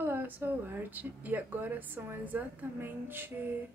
Olá, eu sou a Art e agora são exatamente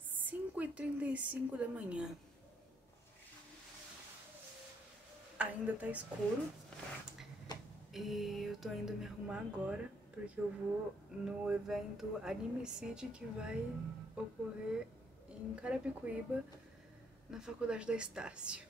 5h35 da manhã. Ainda tá escuro e eu tô indo me arrumar agora porque eu vou no evento Anime City que vai ocorrer em Carapicuíba, na faculdade da Estácio.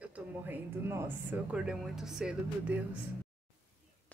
Eu tô morrendo, nossa, eu acordei muito cedo, meu Deus.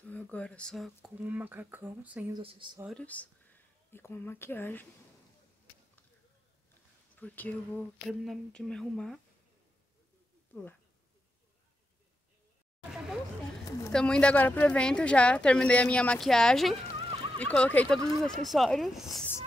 Tô agora só com um macacão, sem os acessórios e com a maquiagem. Porque eu vou terminar de me arrumar lá. Estamos indo agora pro evento, já terminei a minha maquiagem e coloquei todos os acessórios.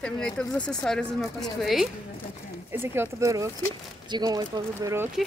Terminei todos os acessórios do meu cosplay. Esse aqui é o Todoroki. Digam oi pro Todoroki.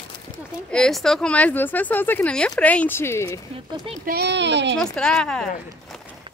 Eu estou com mais duas pessoas aqui na minha frente. Eu tô sem Vou te pé. mostrar.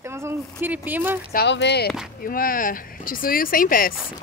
Temos um Kiripima. Salve! E uma Tsuyu sem pés.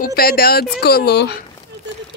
o pé dela descolou.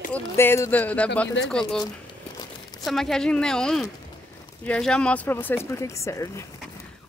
O dedo da, da bota descolou. Essa maquiagem neon, já já mostro pra vocês por que que serve.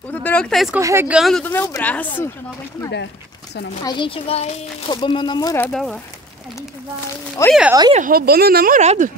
O Todoroki tá escorregando do meu braço. Eu não aguento mais. Seu namorado. A gente vai. Roubou meu namorado, olha lá. A gente vai. Olha, olha, roubou meu namorado.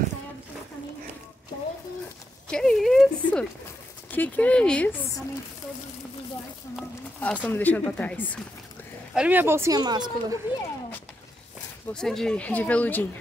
Que isso? Que que é isso? Elas estão me deixando pra trás. Olha minha bolsinha máscula. Bolsinha de, de veludinho.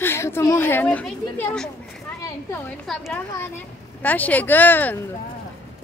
Ai, Eu tô morrendo. inteiro. Ah, é, então, ele sabe gravar, né? Tá chegando.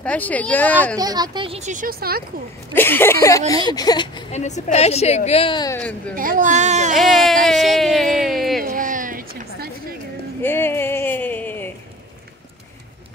Tá Até, chegando. até a gente encheu o saco. A gente tá. É nesse Tá chegando. É lá. Ê! Tá chegando. Está chegando. Ê!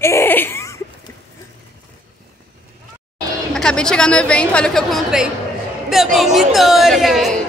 Ê! Acabei de chegar no evento, olha o que eu encontrei. Double Midoriya!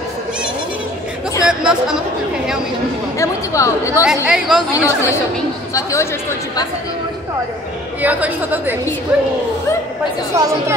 Nossa, nossa, a nossa peruca é realmente muito igual. É muito igual, é igualzinho. É- é igualzinho, igualzinho. Só que hoje eu estou de passa do auditório. E eu tô de toda dele. Depois vocês falam pra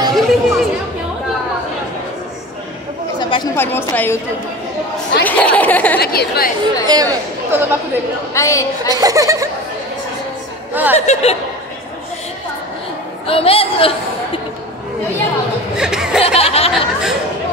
Essa parte não pode mostrar YouTube. Aqui, aqui, vai, vai. Eva, toda baco dele. Aê, aê. Olha lá. É mesmo?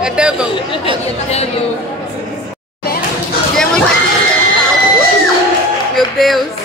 É double. Viemos aqui. Meu Deus.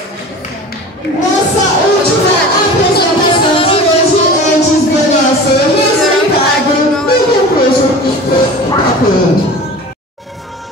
Concurso.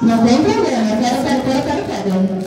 Não tem problema, eu quero, quero, quero, quero, quero.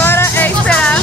Agora é esperar.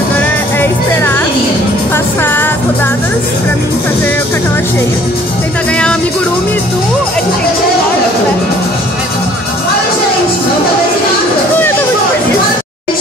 Agora é esperar passar rodadas pra mim fazer o cartela cheia. Tentar ganhar o amigurumi do. Quem? né?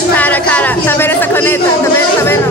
Cara, cara, tá vendo essa caneta? Tá vendo? Tá vendo?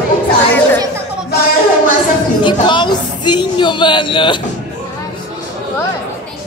Igualzinho, mano. Tem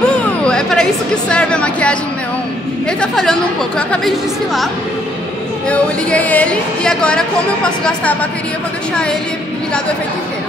Uh, é para isso que serve a maquiagem neon. Ele tá falhando um pouco. Eu acabei de desfilar. Eu liguei ele e agora como eu posso gastar a bateria, eu vou deixar ele ligado o evento inteiro.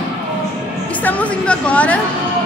Estamos indo agora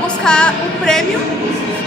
buscar o um prêmio,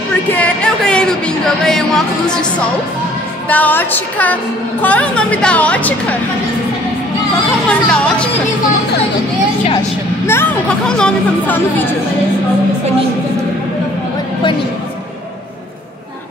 porque eu ganhei no bingo, eu ganhei um óculos de sol da ótica. Qual é o nome da me falar no vídeo? Paninho. Paninho.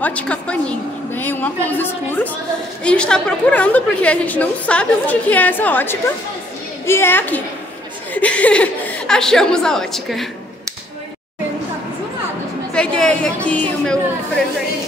Ótica Paninho. Ganhei um óculos escuros. E a gente tá procurando, porque a gente não sabe onde que é essa ótica. E é aqui. Achamos a ótica. Peguei aqui o meu presente.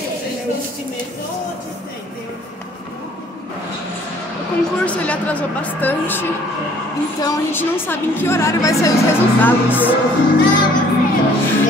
Concurso ele atrasou bastante, então a gente não sabe em que horário vai sair os resultados.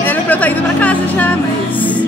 Era pra eu estar indo pra casa já, mas.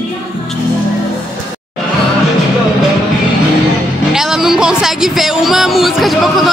Ela não consegue ver uma música de Boku no.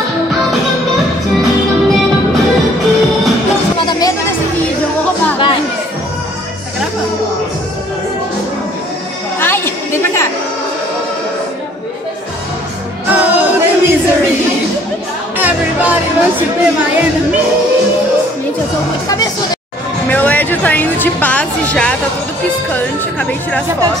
Tirar as fotos.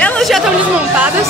Elas já estão desmontadas.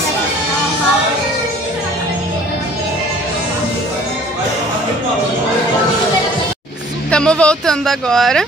Estamos voltando agora.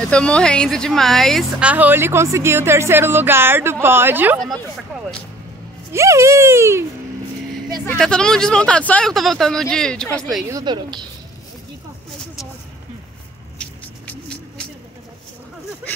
Eu tô morrendo demais. A Rolly conseguiu o terceiro lugar do pódio. Yihi! E tá todo mundo desmontado, só eu que tô voltando de, de cosplay. E?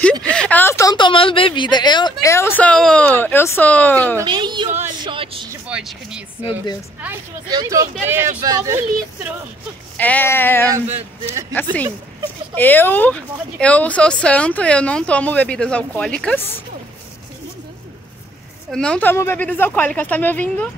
Elas estão tomando bebida. Eu, eu sou. Eu sou. Meio shot de vodka nisso. Meu Deus. Ai, se vocês Eu tô bêbada. toma um litro. É. Assim. Eu. Eu sou santo, eu não tomo bebidas alcoólicas. Eu não tomo bebidas alcoólicas, tá me ouvindo?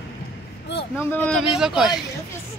Não bebo bebidas alcoólicas.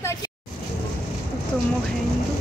Eu tô morrendo,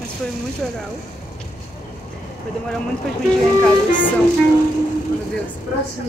mas foi muito legal. Vai demorar muito pra gente chegar em casa. São.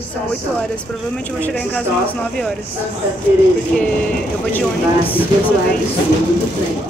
São 8 horas. Provavelmente eu vou chegar em casa umas 9 horas. Porque eu vou de ônibus dessa vez.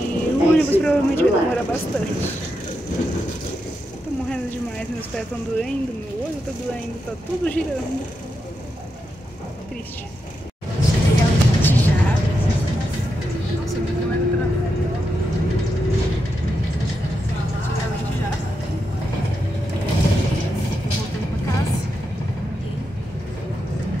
E o ônibus provavelmente vai demorar bastante. Tô morrendo demais, meus pés estão doendo, meu olho tá doendo, tá tudo girando. Triste.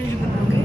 queria julgar alguém,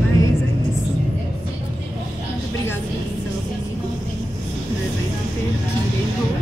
mas é isso. Muito obrigada por quem estava comigo no é evento inteiro, que ninguém errou.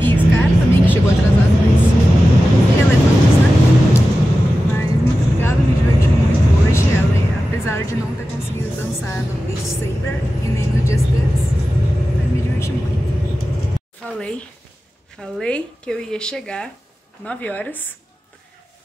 E esse cara também, que chegou atrasado, mas relevantes, né? Mas muito obrigada, me diverti muito hoje. Ela, apesar de não ter conseguido dançar no Beach Saber e nem no Just Dance, mas me diverti muito. Falei, falei que eu ia chegar 9 horas.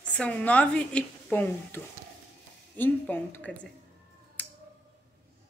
São 9 e ponto. Em ponto, quer dizer.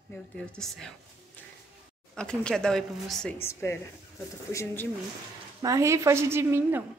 Meu Deus do céu. Ó quem quer dar oi pra vocês. Espera, eu tô fugindo de mim. Marie, foge de mim, não.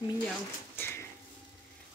Miau.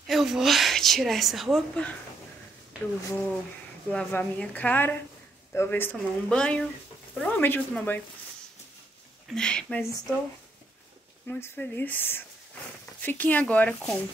Eu vou tirar essa roupa. Eu vou lavar minha cara. Talvez tomar um banho. Provavelmente vou tomar banho. Mas estou muito feliz. Fiquem agora com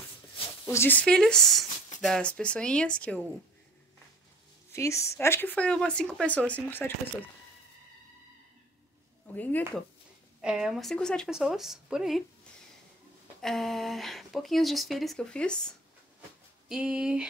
os desfiles das pessoinhas que eu fiz. Acho que foi umas 5 pessoas, 5, 7 pessoas. Alguém gritou. É, umas 5, 7 pessoas, por aí. É, pouquinhos desfiles que eu fiz. E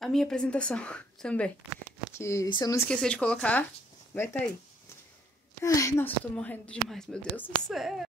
a minha apresentação também. Que se eu não esquecer de colocar, vai estar tá aí. Ai, nossa, eu tô morrendo demais, meu Deus do céu.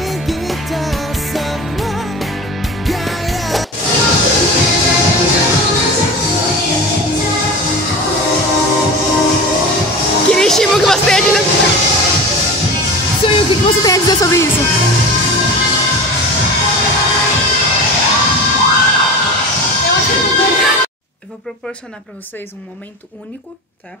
Eu vou proporcionar para vocês um momento único, tá?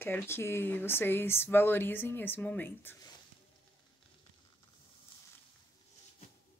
Quero que vocês valorizem esse momento.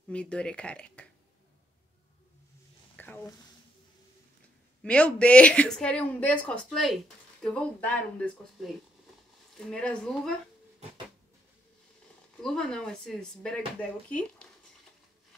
Midore careca. Calma. Meu Deus! Vocês querem um descosplay? Eu vou dar um descosplay. Primeiro as luvas. Luva não, esses beregdego aqui.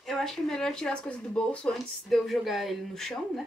Eu acho que é melhor tirar as coisas do bolso antes de eu jogar ele no chão, né?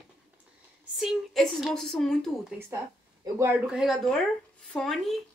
Sim, esses bolsos são muito úteis, tá? Eu guardo o carregador, fone,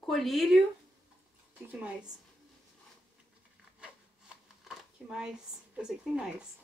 colírio. O que, que mais? O que mais? Eu sei que tem mais.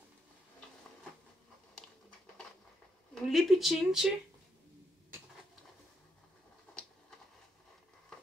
Um lip tint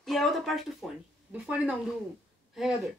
E a outra parte do fone. Do fone não, do carregador.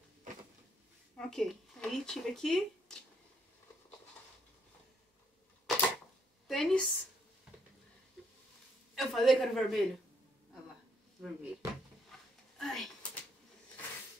Ok. Aí tira aqui. Tênis. Eu falei que era vermelho. Olha lá, vermelho. Ai.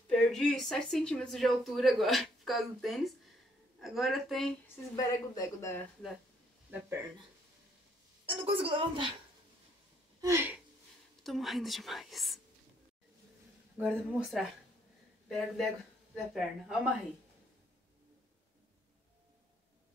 Perdi 7 centímetros de altura agora por causa do tênis. Agora tem esses berego-dego da, da, da perna. Eu não consigo levantar. Ai, tô morrendo demais. Agora dá pra mostrar. Pego dego da perna. Ó, Marie.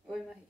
Oi, Marie.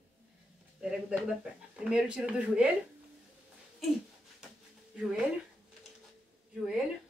Pego dego da perna. Primeiro tiro do joelho. Ih. Joelho. Joelho.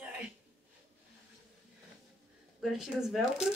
Ai. Agora tira os velcro.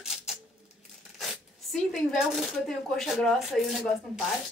Sim, tem velcro porque eu tenho coxa grossa e o negócio não para.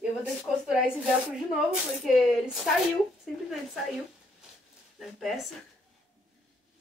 Eu vou ter que costurar esse velcro de novo, porque ele saiu, simplesmente saiu da peça.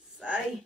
Sai.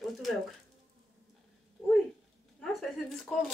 Outro velcro. Ui, nossa, esse descolou.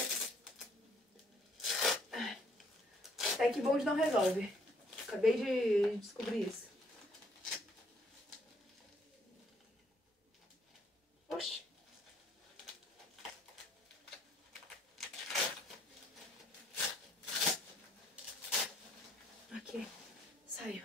Até que bom de não resolve. Acabei de descobrir isso. Oxi. Saiu.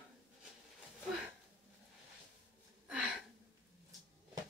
Ah.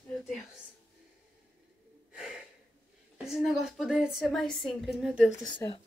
Meu Deus. Esse negócio poderia ser mais simples, meu Deus do céu.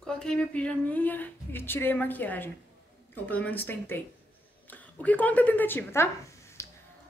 Coloquei minha pijaminha e tirei a maquiagem. Ou pelo menos tentei. O que conta é tentativa, tá?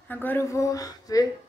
Agora eu vou ver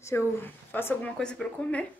se eu faço alguma coisa pra eu comer.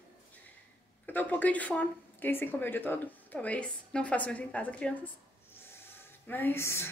Eu tô um pouquinho de fome. Fiquei sem comer o dia todo. Talvez não façam isso em casa, crianças. Mas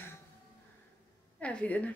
é a vida, né?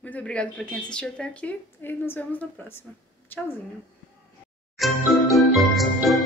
Muito obrigada por quem assistiu até aqui e nos vemos na próxima. Tchauzinho. Lord.